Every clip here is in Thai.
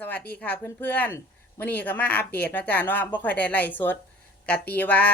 สวัสดีค่ะเพื่อนๆมื้อนี้ก็มาอัปเดตนะจ้าเนาะบ่ค่อยได้ไล่สดกตีว่า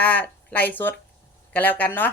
ไล่สดก็แล้วกันเนาะ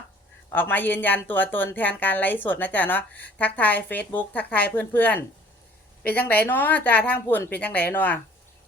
ออกมายืนยันตัวตนแทนการไลฟ์สดนะจ้าเนาะทักทาย Facebook ทักทายเพื่อนๆ เป็นจังไดเนาะจ้าทางพุ่นเป็นจังไดเนาะ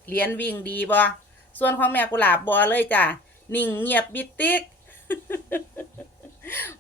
เหรียญวิ่งดีบ่ส่วนของแม่กุหลาบบ่เลยจ้านิ่งเงียบบิดติ๊ก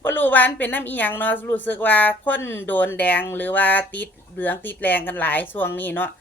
บ่รู้ว่ามันเป็นน้ำอีหยังเนาะรู้สึกว่าคนโดนแดงหรือว่าติดเหลืองติดแรงกันหลายช่วงนี้เนาะ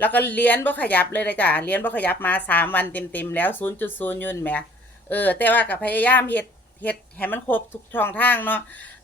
แล้วก็เลี้ยนบ่ขยับเลยนะจ้ะเลี้ยนบ่ขยับมาสามวันเต็มๆแล้ว0.0ยุนแหมเออ แต่ว่าก็พยายามเฮ็ดเฮ็ดให้มันครบทุกช่องทางเนาะ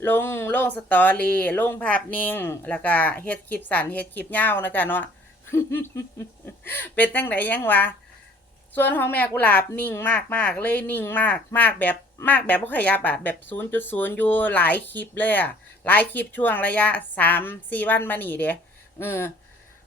ลงลงสตอรี่ลงภาพนิ่ง แล้วก็เฮ็ดคลิปสั้นเฮ็ดคลิปยาวนะจ้ะเนาะเป็นจังไดยังวะส่วนของแม่กุหลาบนิ่งมากมากเลยนิ่งมากมากแบบมากแบบบ่ขยับอะแบบ0.0อยู่หลายคลิปเลยอะหลายคลิปช่วงระยะ3-4วันมานี่เด้เออ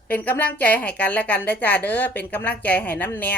เป็นกำลังใจให้กันและกันเด้อจ้าเด้อเป็นกำลังใจให้น้ำแน่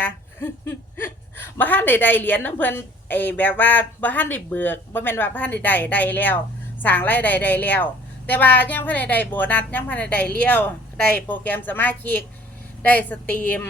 บ่ทันได้ได้เหรียญน้ำเพิ่นไอ้แบบว่าบ่ทันได้เบิกบ่แม่นว่าบ่ทันได้ได้ได้แล้วสร้างรายได้ได้แล้ว แต่ว่ายังบ่ได้ได้โบนัสยังบ่ได้ได้เลี้ยวได้โปรแกรมสมาชิก ได้สตรีม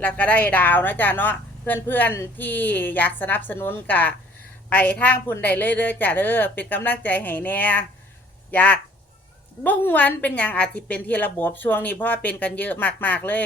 แล้วก็ได้ดาวนะจ้าเนาะเพื่อนๆที่อยากสนับสนุนกะ ไปทางพุ่นได้เลยเด้อจ้าเด้อเป็นกำลังใจให้แน่อยาก วันเป็นอย่างอาจิเป็นที่ระบบช่วงนี้เพราะว่าเป็นกันเยอะมากๆเลย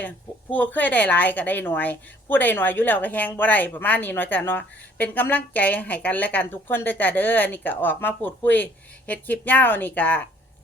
ผู้เคยได้หลายก็ได้หน่อย ผู้ได้หน่อยอยู่แล้วก็แฮงบ่ได้ประมาณนี้เนาะจ้ะเนาะเป็นกำลังใจให้กันและกันทุกคนเด้อจ้ะเด้อนี่ก็ออกมาพูดคุยเฮ็ดคลิปยาวนี่ก็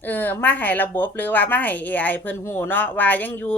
เออมาให้ระบบหรือว่ามาให้ AI เพิ่นฮู้เนาะว่ายังอยู่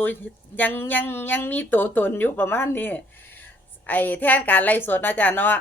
ยังยังยังมีตัวตนอยู่ประมาณนี้ไอ้แทนการไล่สดเนาะจ้ะเนาะ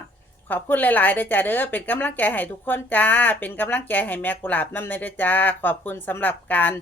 ขอบคุณหลาย ๆเด้อจ้าเด้อเป็นกำลังใจให้ทุกคนจ้า เป็นกำลังใจให้แม่กุหลาบน้ำในเด้อจ้า ขอบคุณสำหรับการ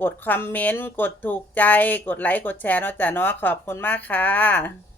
กดคอมเมนต์ กดถูกใจ กดไลค์ กดแชร์เนาะจ้าเนาะ ขอบคุณมากค่ะ